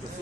Рядки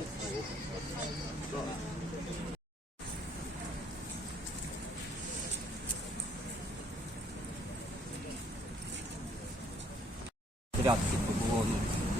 було, ну,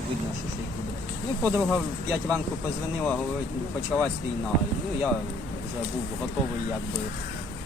видно, що ще й куди. Ну, подруга в 5 ранку позвонила, говорить, ну, почалась війна. Ну, я вже був готовий, якби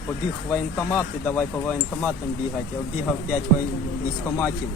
побіг в воєнкомат і давай по воєнкоматам бігати. Я оббігав 5 військкоматів.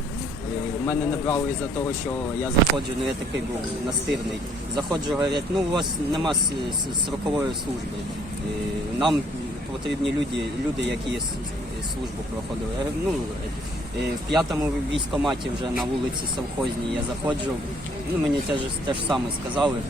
Е, Мене не брали із-за того, що я заходжу, ну я такий був настирний. Заходжу, говорять, ну у вас нема с- с- служби. Е, Нам потрібні люди, люди, які службу проходили. Ну, е, в п'ятому військкоматі вже на вулиці Совхозній я заходжу. Ну, мені теж те ж саме сказали.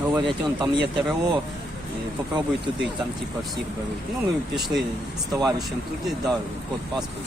Говорять, он там є ТРО, попробуй туди, там типа всіх беруть. Ну, ми пішли з товаришем туди, дав код паспорт,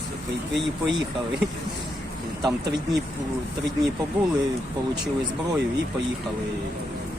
поїхали. Там три дні, три дні побули, отримали зброю і поїхали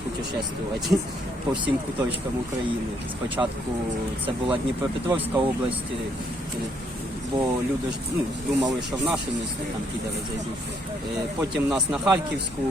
путешествувати по всім куточкам України. Спочатку це була Дніпропетровська область, е, бо люди ж ну, думали, що в наше місто там підери зайдуть. Е, Потім нас на Харківську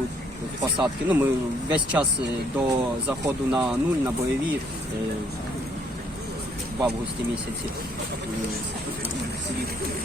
посадки. Ну, ми весь час е, до заходу на нуль, на бойові. В августі місяці.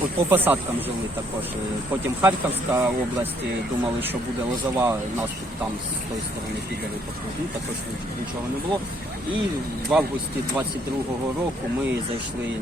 По, по посадкам жили також. Потім Харківська область, думали, що буде лозова наступ там з тої сторони підери поход. Ну, також нічого не було. І в августі 22-го року ми зайшли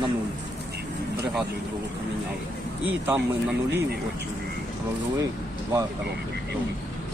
на нуль. Бригаду другу поміняли. І там ми на нулі от, провели два роки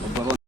оборони.